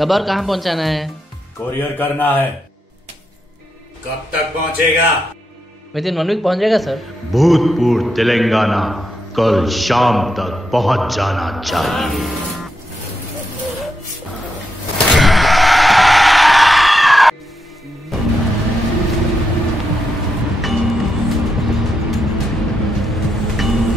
कब और कहाँ पहुँचाना है? कोरियर करना है। कब तक पहुँचेगा? विदिन वन वीक पहुँच जाएगा सर। भूतपूर्व तेलंगाना कल शाम तक पहुँच जाना चाहिए।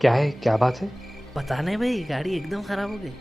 क्या है? क्या बात है? पता नहीं भाई गाड़ी एकदम खराब हो गई।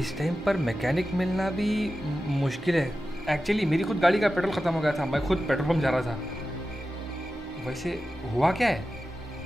इस टाइम पर मैकेनिक मिलना भी मुश्किल है। एक्चुअली मेरी खुद गाड़ी का पेट्रोल ख़त्म हो गया था मैं खुद पेट्रोल पंप जा रहा था। वैसे हुआ क्या है?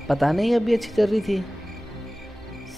पता नहीं अभी अच्छी चल रही थी।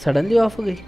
सडनली ऑफ़ हो गई।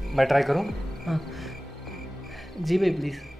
मैं ट्राई करूँ? हाँ। जी भाई प्लीज़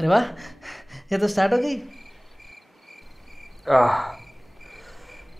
अरे वाह ये तो स्टार्ट हो गई।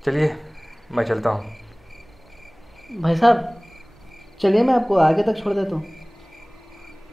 चलिए मैं चलता हूँ। भाई साहब चलिए मैं आपको आगे तक छोड़ देता हूँ।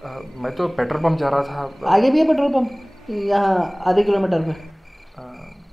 आ, मैं तो पेट्रोल पंप जा रहा था। आगे भी है पेट्रोल पंप? यहाँ आधे किलोमीटर पे।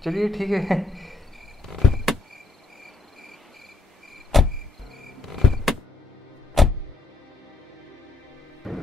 चलिए ठीक है।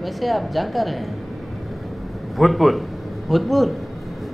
वैसे आप जान कर रहे हैं। भूतपूर्व। भूतपुर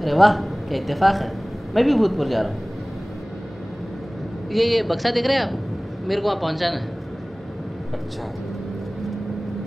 अरे वाह क्या इतफाक है। मैं भी भूतपुर जा रहा हूँ। ये ये बक्सा देख रहे हैं आप मेरे को वहाँ पहुँचाना है। अच्छा।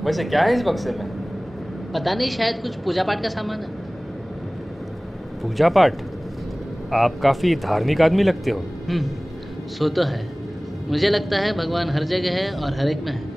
वैसे क्या है इस बक्से में? पता नहीं शायद कुछ पूजा पाठ का सामान है। पूजा पाठ? आप काफ़ी धार्मिक आदमी लगते हो। हम्म, सो तो है। मुझे लगता है भगवान हर जगह है और हर एक में है।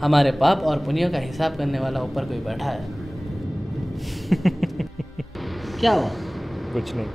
हमारे पाप और पुण्यों का हिसाब करने वाला ऊपर कोई बैठा है? क्या हुआ? कुछ नहीं।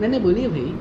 मैंने बोलिए भाई।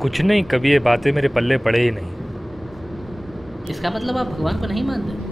कुछ नहीं कभी ये बातें मेरे पल्ले पड़े ही नहीं। इसका मतलब आप भगवान को नहीं मानते?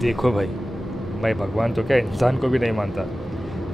देखो भाई मैं भगवान तो क्या इंसान को भी नहीं मानता।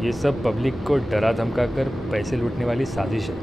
ये सब पब्लिक को डरा धमका कर पैसे लूटने वाली साजिश है।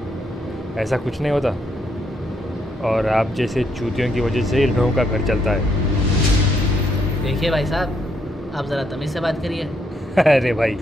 ऐसा कुछ नहीं होता। और आप जैसे चूतियों की वजह से इन लोगों का घर चलता है। देखिए भाई साहब आप ज़रा तमीज़ से बात करिए। अरे भाई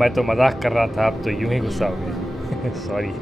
मैं तो मज़ाक कर रहा था आप तो यूँ ही गुस्सा हो गए। सॉरी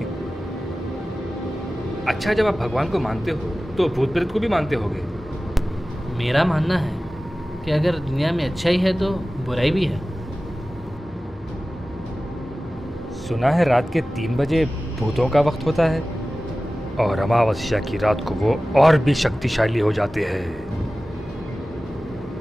अच्छा जब आप भगवान को मानते हो तो भूत प्रेत को भी मानते होगे। मेरा मानना है कि अगर दुनिया में अच्छाई है तो बुराई भी है। सुना है रात के तीन बजे भूतों का वक्त होता है और अमावस्या की रात को वो और भी शक्तिशाली हो जाते हैं।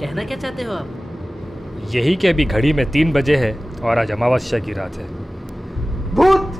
कहना क्या चाहते हो आप? यही कि अभी घड़ी में तीन बजे है और आज अमावस्या की रात है। भूत!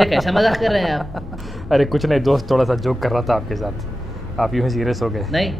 कैसा मज़ाक कर रहे हैं आप? अरे कुछ नहीं दोस्त थोड़ा सा जोक कर रहा था आपके साथ। आप यूँ ही सीरियस हो गए। नहीं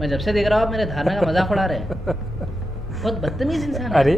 मैं जब से देख रहा हूँ आप मेरे धारणा का मज़ाक उड़ा रहे हैं। बहुत बदतमीज इंसान है। अरे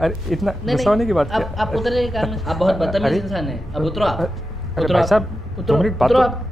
अरे इतना नहीं होने की बात आप आप उतरे कार में। आप बहुत बदतमीज इंसान है। अब उतरो आप। उतरो आप। उतरो बात उतरो तो- आप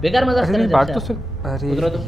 बेकार मज़ाक कर रहे बात तो सुन अरे उतरो तुम।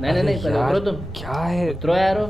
नहीं नहीं नहीं उतरो तुम। क्या है? उतरो यारो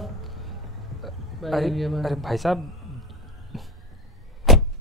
अरे अरे भाई साहब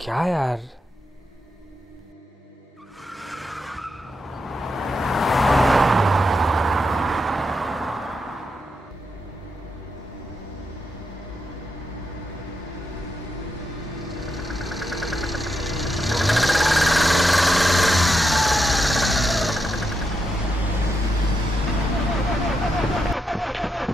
क्या यार?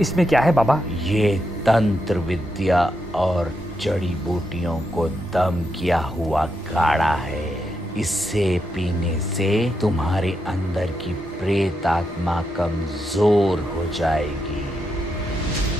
इसमें क्या है बाबा? ये तंत्र विद्या और जड़ी बूटियों को दम किया हुआ काढ़ा है। इससे पीने से तुम्हारे अंदर की प्रेत आत्मा कमज़ोर हो जाएगी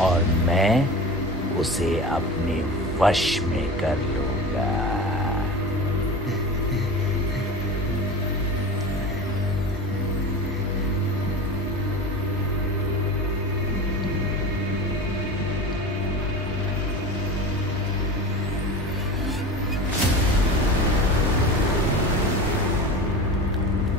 और मैं उसे अपने वश में कर लूँगा।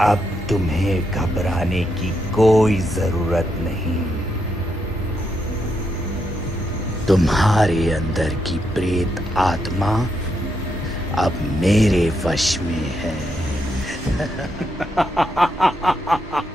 अब तुम्हें घबराने की कोई ज़रूरत नहीं। तुम्हारे अंदर की प्रेत आत्मा अब मेरे वश में है।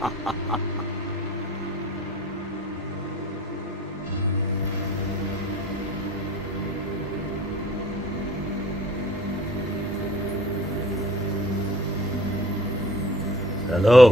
हेलो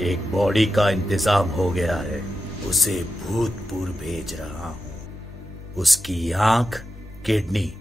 एक बॉडी का इंतज़ाम हो गया है। उसे भूतपुर भेज रहा हूँ। उसकी आँख, किडनी,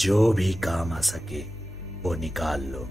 जो भी काम आ सके, वो निकाल लो।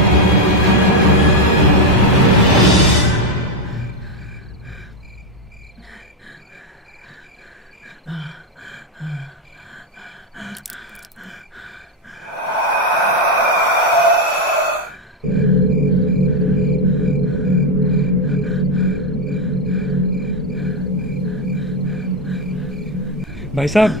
भाई साहब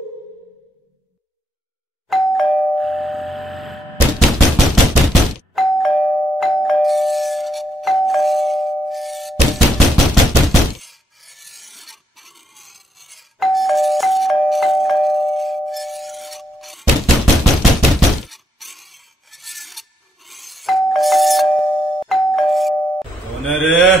Bu nereye?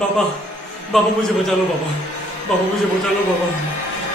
बाबा बाबा मुझे बचा लो बाबा बाबा मुझे बचा लो बाबा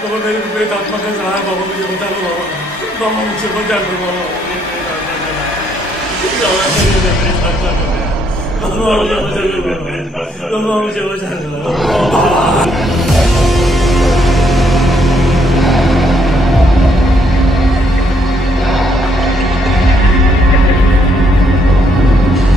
बाबा मेरे प्रेत आत्मा का सहारा बाबा मुझे बचा लो बाबा बाबा मुझे बचा लो बाबा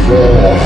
Yeah.